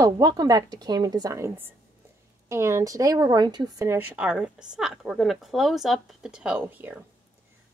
Hello, welcome back to Kami Designs. And today we're going to finish our sock. We're going to close up the toe here.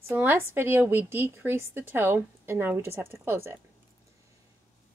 So in the last video we decreased the toe and now we just have to close it.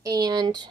And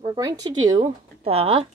we're going to do the,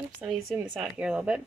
oops, let me zoom this out here a little bit,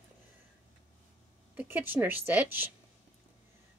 the Kitchener stitch.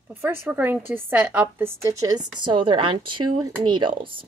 But first we're going to set up the stitches so they're on two needles.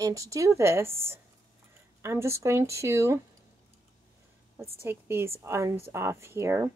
And to do this, I'm just going to, let's take these ends off here.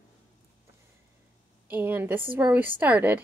And this is where we started,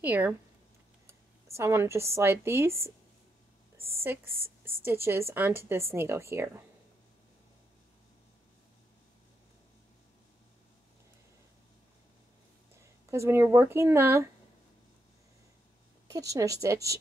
here. So I want to just slide these six stitches onto this needle here. Because when you're working the Kitchener stitch,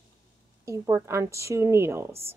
you work on two needles.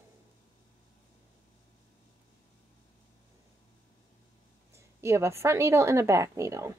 You have a front needle and a back needle.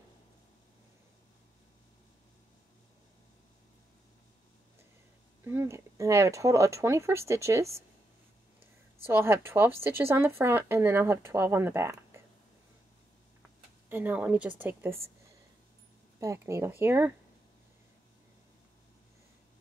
Okay, and I have a total of 24 stitches. So I'll have 12 stitches on the front and then I'll have 12 on the back. And now let me just take this back needle here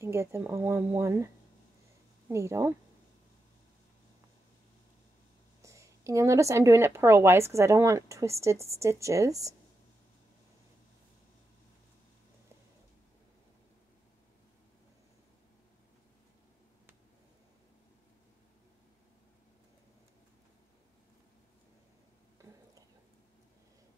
and get them all on one needle. And you'll notice I'm doing it purlwise because I don't want twisted stitches.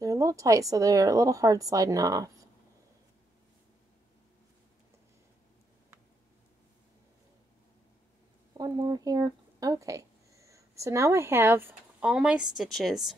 They're a little tight, so they're a little hard sliding off. One more here. Okay, so now I have all my stitches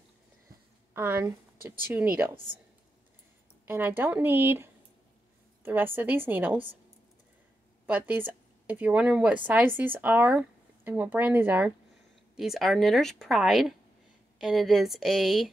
on to two needles. And I don't need the rest of these needles, but these, if you're wondering what size these are and what brand these are, these are Knitter's Pride, and it is a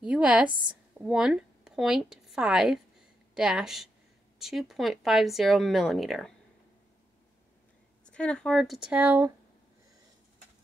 US 1.5 2.50 millimeter kind of hard to tell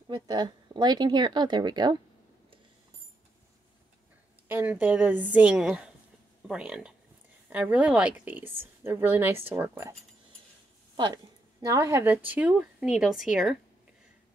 with the lighting here. Oh, there we go. And they're the Zing brand. I really like these. They're really nice to work with. But now I have the two needles here.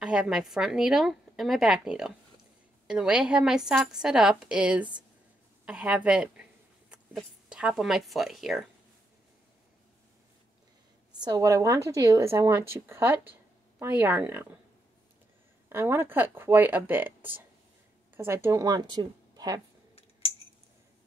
I have my front needle and my back needle. And the way I have my sock set up is I have it the top of my foot here. So what I want to do is I want to cut my yarn now. I want to cut quite a bit because I don't want to have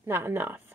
not enough.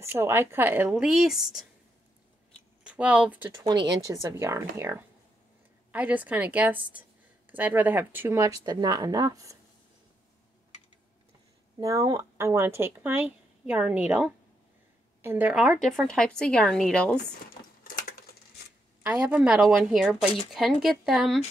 So I cut at least 12 to 20 inches of yarn here. I just kind of guessed because I'd rather have too much than not enough. Now I want to take my yarn needle and there are different types of yarn needles. I have a metal one here, but you can get them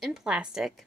in plastic.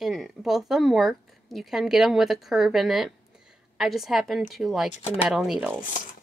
And both of them work. You can get them with a curve in it. I just happen to like the metal needles.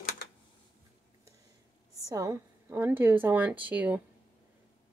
So, what I want to do is I want to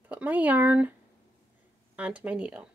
put my yarn onto my needle.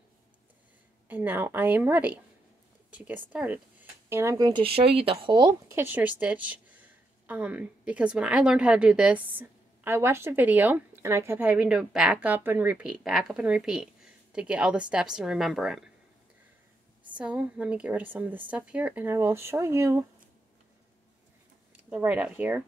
And now I am ready to get started. And I'm going to show you the whole Kitchener stitch um, because when I learned how to do this, I watched a video and I kept having to back up and repeat, back up and repeat to get all the steps and remember it. So let me get rid of some of the stuff here and I will show you the write out here.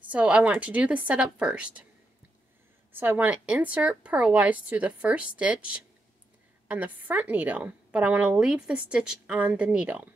So I want to do the setup first. So I want to insert purlwise through the first stitch on the front needle, but I want to leave the stitch on the needle.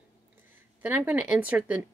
Then I'm going to insert the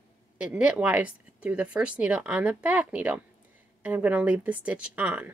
it knitwise through the first needle on the back needle. And I'm going to leave the stitch on.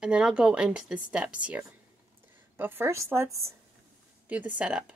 And then I'll go into the steps here. But first, let's do the setup.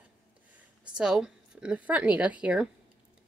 So, from the front needle here,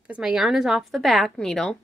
because my yarn is off the back needle,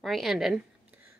where I ended,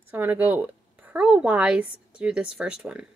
so I'm going to go purlwise through this first one.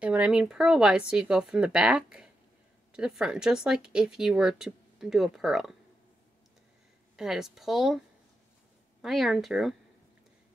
And when I mean purlwise, so you go from the back to the front, just like if you were to do a purl. And I just pull my yarn through.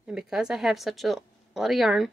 And because I have such a, lot of yarn,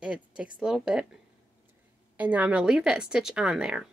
It takes a little bit. And now I'm going to leave that stitch on there.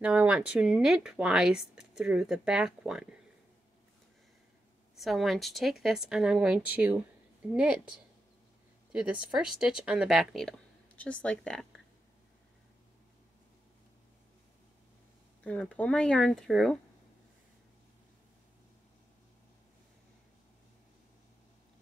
Now I want to knitwise through the back one. So I'm going to take this and I'm going to knit through this first stitch on the back needle, just like that. I'm going to pull my yarn through.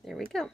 There we go.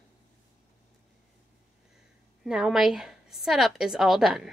Now my setup is all done.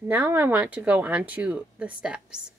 Now I want to go on to the steps.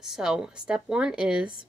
So step one is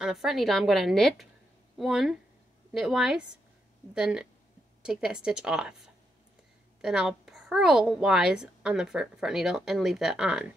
on the front needle, I'm going to knit one knitwise, then take that stitch off. Then I'll purlwise on the front needle and leave that on.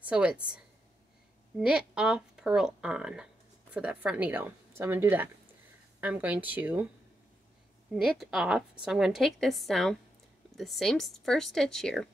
So it's knit off, purl on for that front needle. So I'm going to do that. I'm going to knit off. So I'm going to take this now, the same first stitch here,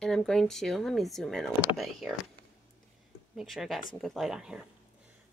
and I'm going to, let me zoom in a little bit here. Make sure I got some good light on here.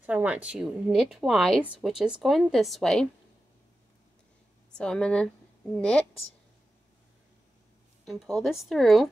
So I want to knitwise, which is going this way. So I'm going to knit and pull this through.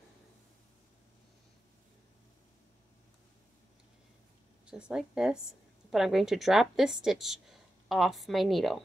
Just like this. But I'm going to drop this stitch off my needle.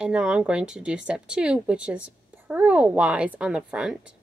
And now I'm going to do step two, which is purlwise on the front.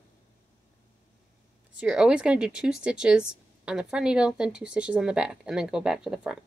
So you're always going to do two stitches on the front needle, then two stitches on the back, and then go back to the front.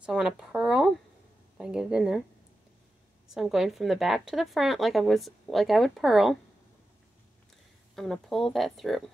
So I want to purl, if I can get it in there. So I'm going from the back to the front like I was like I would purl. I'm going to pull that through.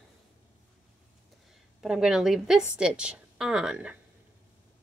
But I'm going to leave this stitch on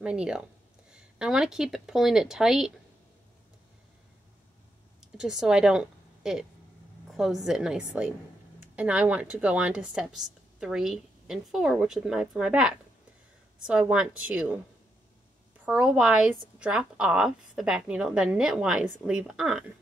my needle. And I want to keep it pulling it tight just so I don't it closes it nicely and I want to go on to steps three and four, which is my for my back. So I want to purlwise drop off the back needle, then knitwise leave on.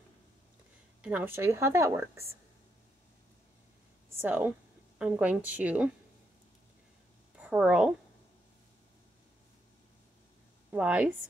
And I'll show you how that works. So I'm going to purl wise.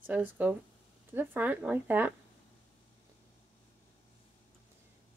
So let's go to the front like that.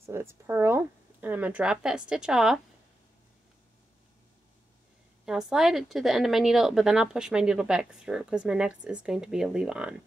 So let's purl and I'm going to drop that stitch off. And I'll slide it to the end of my needle, but then I'll push my needle back through because my next is going to be a leave on.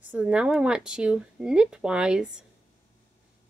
So now I want to knitwise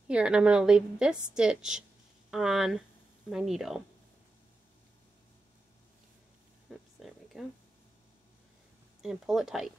here, and I'm going to leave this stitch on my needle. Oops, there we go. And pull it tight.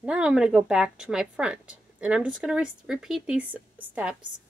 Now I'm going to go back to my front, and I'm just going to re repeat these steps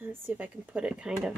Let's see if I can put it kind of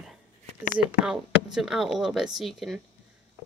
zoom out, zoom out a little bit so you can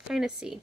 kind of see.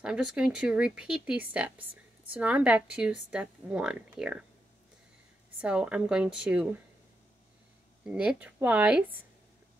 So I'm just going to repeat these steps. So now I'm back to step one here. So I'm going to knitwise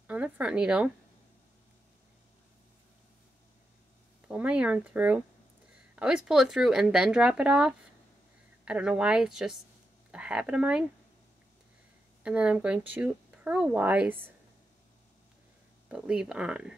on the front needle, pull my yarn through. I always pull it through and then drop it off. I don't know why, it's just a habit of mine. And then I'm going to purlwise, but leave on.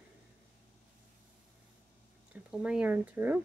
And pull my yarn through.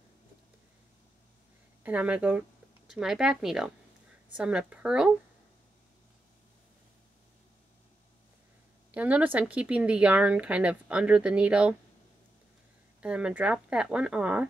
And I'm going to go to my back needle. So I'm going to purl. You'll notice I'm keeping the yarn kind of under the needle. And I'm going to drop that one off.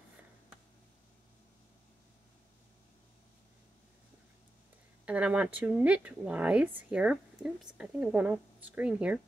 And then I want to knitwise here. Oops, I think I'm going off screen here.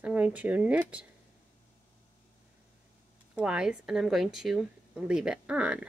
So I'm going to knit wise and I'm going to leave it on.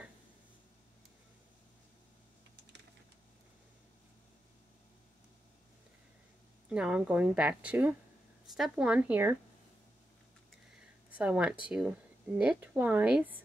Now I'm going back to step one here. So I want to knit wise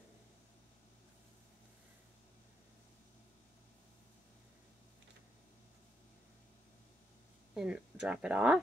and drop it off.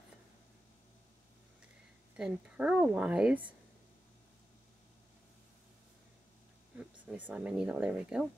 Then purlwise, oops, let me slide my needle, there we go.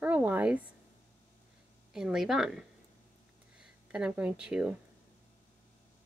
Purlwise and leave on. Then I'm going to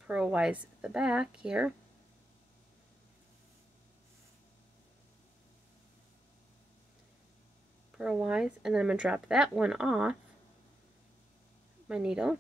purlwise the back here. Purlwise, and then I'm going to drop that one off my needle.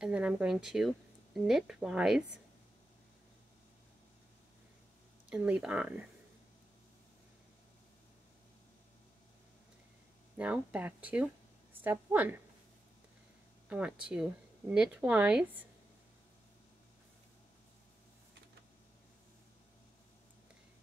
And then I'm going to knitwise and leave on. Now back to step one. I want to knitwise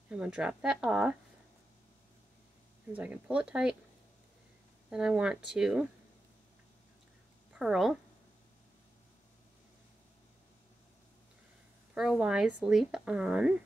I'm going to drop that off and so I can pull it tight. Then I want to purl, purlwise leave on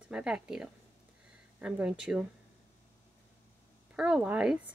to my back needle. I'm going to purlwise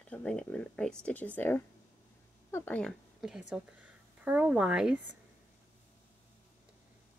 I don't think I'm in the right stitches there. Oh, I am. Okay, so purlwise,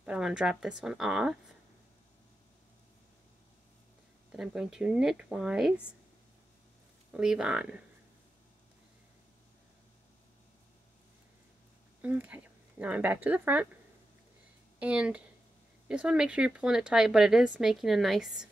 but I want to drop this one off. Then I'm going to knitwise, leave on. Okay, now I'm back to the front, and you just want to make sure you're pulling it tight, but it is making a nice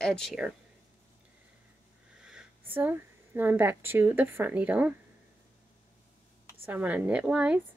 edge here. So now I'm back to the front needle. So I'm going to knitwise.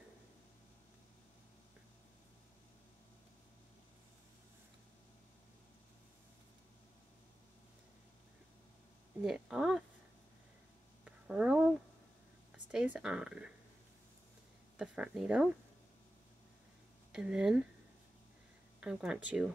Knit off, purl, stays on the front needle, and then I'm going to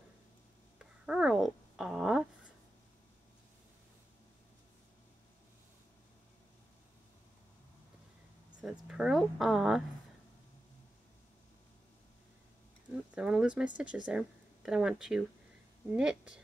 purl off So let's purl off. Oops, I don't want to lose my stitches there. Then I want to knit,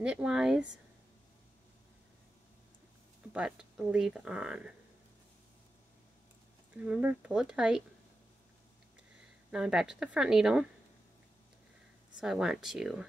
knitwise, but leave on. Remember, pull it tight. Now I'm back to the front needle. So I want to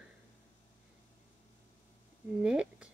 knit.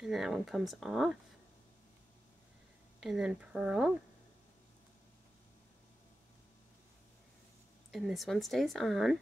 And that one comes off. And then purl. And this one stays on.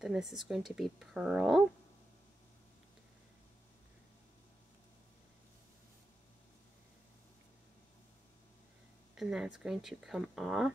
Then this is going to be purl and that's going to come off.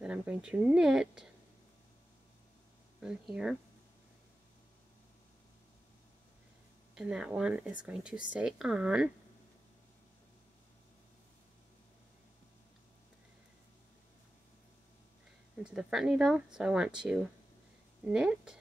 Then I'm going to knit on here. And that one is going to stay on. into the front needle so I want to knit.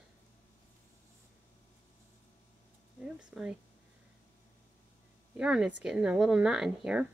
Oops my yarn is getting a little knot in here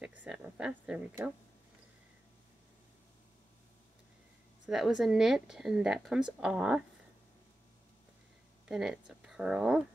fix that real fast there we go so that was a knit and that comes off then it's a purl.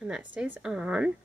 And that stays on.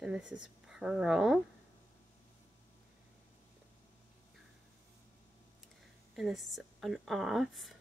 Then this is purl. And this is an off.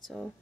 So,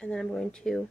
and then I'm going to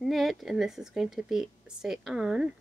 knit, and this is going to be stay on.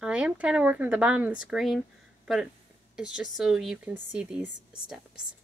I am kind of working at the bottom of the screen, but it's just so you can see these steps.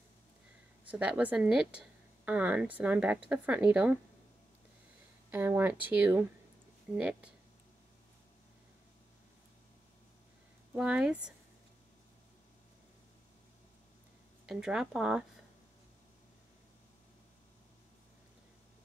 So that was a knit on, so now I'm back to the front needle. And I want to knit wise and drop off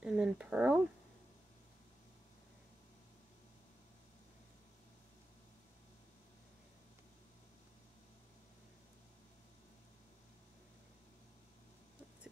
and then purl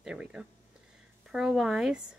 There we go. Purlwise.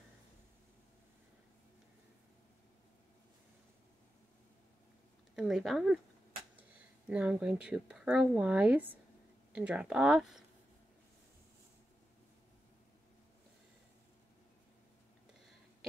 And leave on. Now I'm going to purlwise and drop off.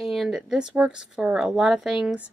And this works for a lot of things.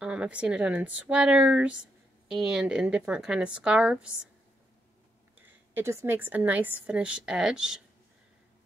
Um, I've seen it done in sweaters and in different kind of scarves. It just makes a nice finished edge.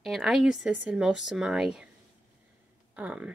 And I use this in most of my um,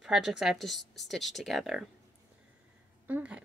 projects I have to stitch together. Okay,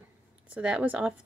so that was off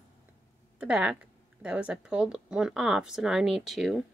the back. That was, I pulled one off, so now I need to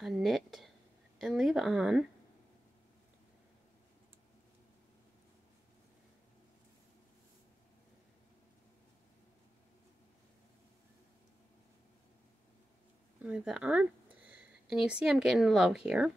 uh, knit and leave on. Leave that on. And you see I'm getting low here,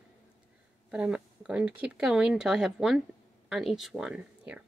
but I'm going to keep going until I have one on each one here.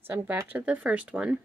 So I'm back to the first one.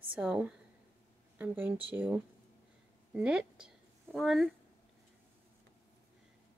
So I'm going to knit one,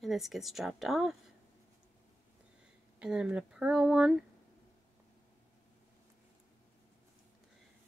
and this gets dropped off. And then I'm going to purl one,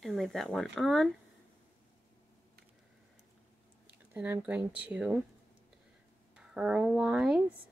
and leave that one on. Then I'm going to purlwise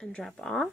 and drop off.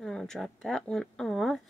And I'll drop that one off.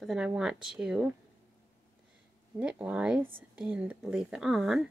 But then I want to knitwise and leave it on.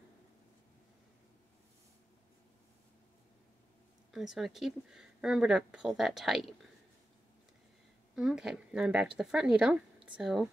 I just want to keep, remember to pull that tight. Okay, now I'm back to the front needle. So,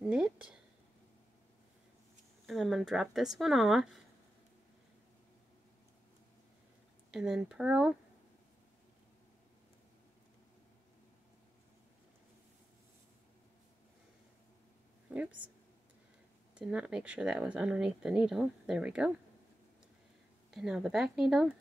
knit, and I'm going to drop this one off, and then purl, oops, did not make sure that was underneath the needle, there we go, and now the back needle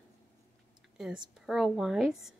is purlwise,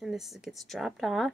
and this gets dropped off.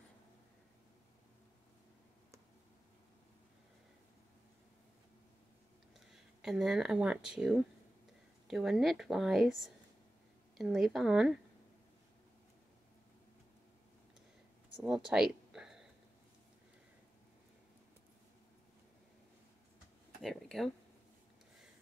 And then I want to do a knitwise and leave on. It's a little tight. There we go.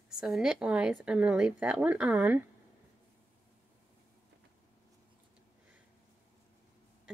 So knitwise, I'm going to leave that one on.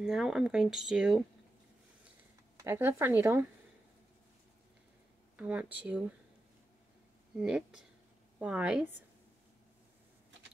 And now I'm going to do back of the front needle. I want to knit wise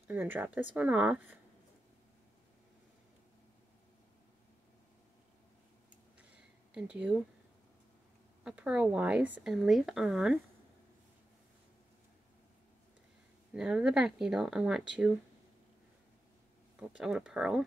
and then drop this one off. And do a purl wise and leave on. Now to the back needle, I want to, oops, I want to purl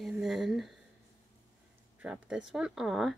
and then drop this one off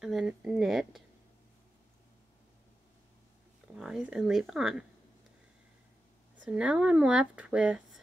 and then knit wise and leave on. So now I'm left with,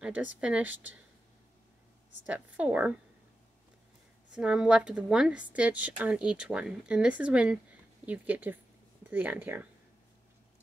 I just finished step four. So now I'm left with one stitch on each one. And this is when you get to, to the end here.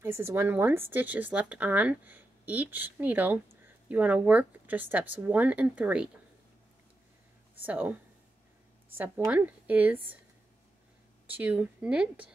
This is when one stitch is left on each needle you want to work just steps one and three. So, step one is to knit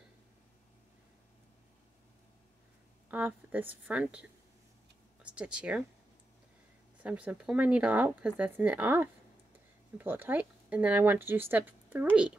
off this front stitch here. So I'm just going to pull my needle out because that's knit off and pull it tight. And then I want to do step three,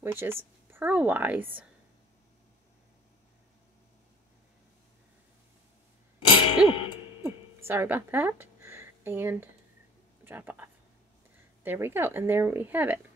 which is purlwise. Ooh. Sorry about that. And drop off. There we go. And there we have it.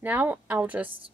Now I'll just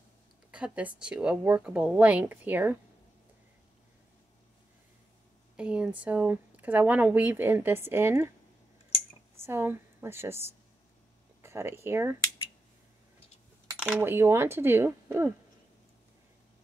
cut this to a workable length here. And so, because I want to weave in this in. So let's just cut it here. And what you want to do ooh,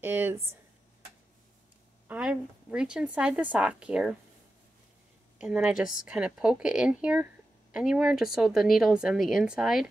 is I reach inside the sock here and then I just kind of poke it in here anywhere just so the needle is on the inside.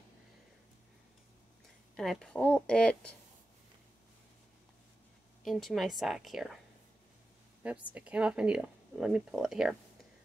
And I pull it into my sock here. Oops it came off my needle. Let me pull it here.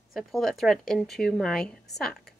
So I pull that thread into my sock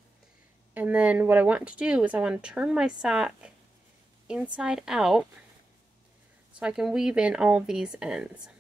and then what I want to do is I want to turn my sock inside out so I can weave in all these ends.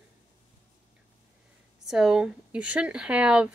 So you shouldn't have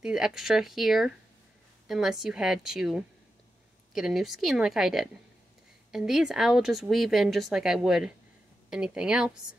these extra here unless you had to get a new skein like I did. And these I will just weave in just like I would anything else.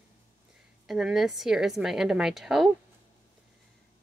And then this here is my end of my toe.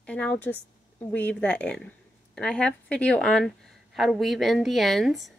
And I'll just weave that in. And I have a video on how to weave in the ends.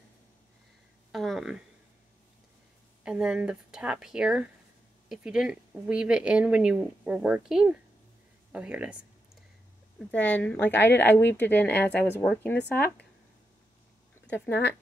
Um, and then the top here, if you didn't weave it in when you were working, oh here it is, then like I did, I weaved it in as I was working the sock. But if not,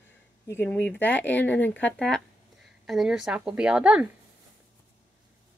you can weave that in and then cut that, and then your sock will be all done.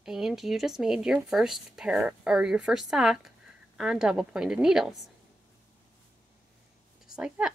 And you just made your first pair, or your first sock on double pointed needles. Just like that.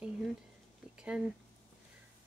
And you can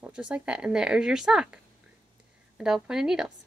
well, just like that. And there's your sock. Double pointed needles.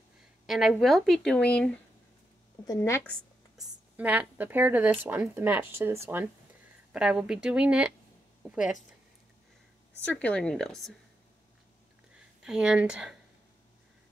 And I will be doing the next mat, the pair to this one, the match to this one. But I will be doing it with circular needles. And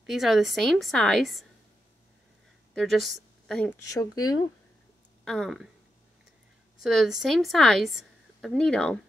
these are the same size. They're just, I think, ChiaoGoo. Um, so they're the same size of needle.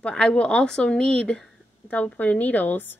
But I will also need double pointed needles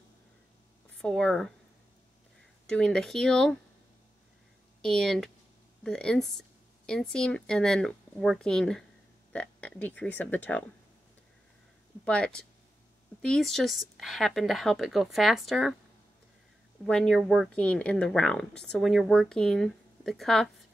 for doing the heel and the ins inseam and then working the decrease of the toe. But these just happen to help it go faster when you're working in the round. So when you're working the cuff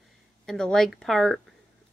and the leg part,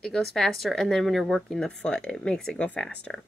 it goes faster. And then when you're working the foot, it makes it go faster.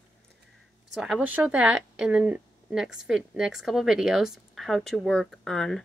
So I will show that in the next next couple videos how to work on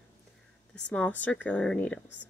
the small circular needles.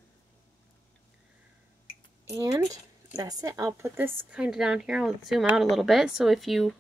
And that's it. I'll put this kind of down here. I'll zoom out a little bit so if you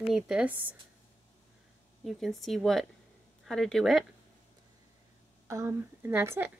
need this, you can see what how to do it. Um, and that's it.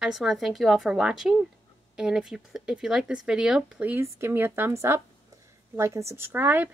I just want to thank you all for watching. And if you if you like this video, please give me a thumbs up, like and subscribe.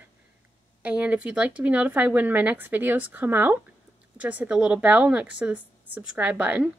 And if you'd like to be notified when my next videos come out, just hit the little bell next to the subscribe button.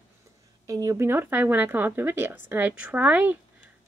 And you'll be notified when I come out with new videos. And I try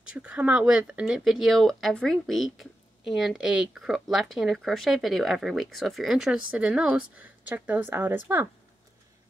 to come out with a knit video every week and a left-handed crochet video every week. So if you're interested in those, check those out as well.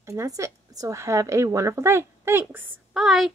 And that's it. So have a wonderful day. Thanks. Bye.